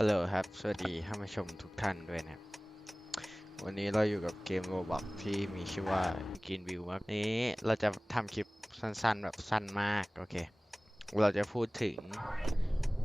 ฮัลโหลครับ สวัสดีท่านผู้ชมทุกท่านด้วยนะครับ วันนี้เราอยู่กับเกมโรบอกที่มีชื่อว่ากินวิวครับนี้เราจะทำคลิปสั้นๆ แบบสั้นมาก โอเค เราจะพูดถึง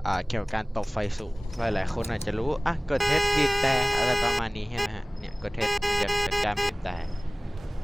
อ่า เกี่ยวกับการตบไฟสูง หลายๆ คนอาจจะรู้ อะ กดเทสบีบแต่อะไรประมาณนี้ใช่ไหมฮะ เนี่ย กดเทสมันจะเป็นการบีบแต่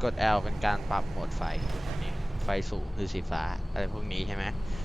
กด L เป็นการปรับโหมดไฟอันนี้ไฟสูงคือสีฟ้าอะไรพวกนี้ใช่ไหม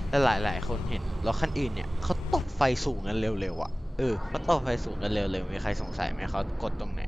แต่หลายๆ คนเห็นรถคันอื่นเนี่ยเขาตบไฟสูงกันเร็วๆอะ เออเขาตบไฟสูงกันเร็วๆมีใครสงสัยไหมเขากดตรงไหน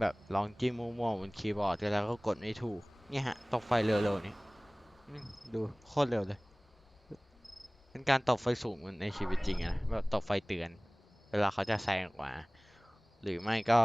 แบบลองจิ้มมั่วๆบนคีย์บอร์ดแล้วก็กดไม่ถูก เนี่ยฮะตบไฟเร็วๆนี่ดูโคตรเร็วเลย เป็นการตบไฟสูงเหมือนในชีวิตจริงอะนะแบบตบไฟเตือน เวลาเขาจะแซงออกมาหรือไม่ก็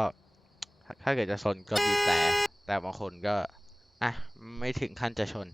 ถ้าเกิดจะชนก็บีบแต่ แต่บางคนก็อะไม่ถึงขั้นจะชน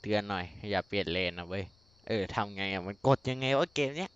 เตือนหน่อย อย่าเปลี่ยนเลนนะเว้ยเออทำไงอะมันกดยังไงวะเกมเนี้ย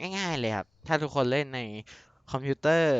ง่ายๆเลยครับ ถ้าทุกคนเล่นในคอมพิวเตอร์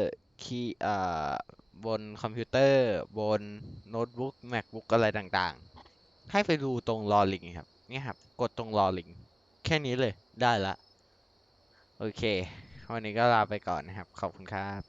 คีเอ่อบนคอมพิวเตอร์ บนโน้ตบุ๊ก MacBook อะไรต่างๆ ให้ไปดูตรงลอลิงครับ เนี่ยครับ กดตรงลอลิง แค่นี้เลยได้ละ โอเค วันนี้ก็ลาไปก่อนนะครับ ขอบคุณครับ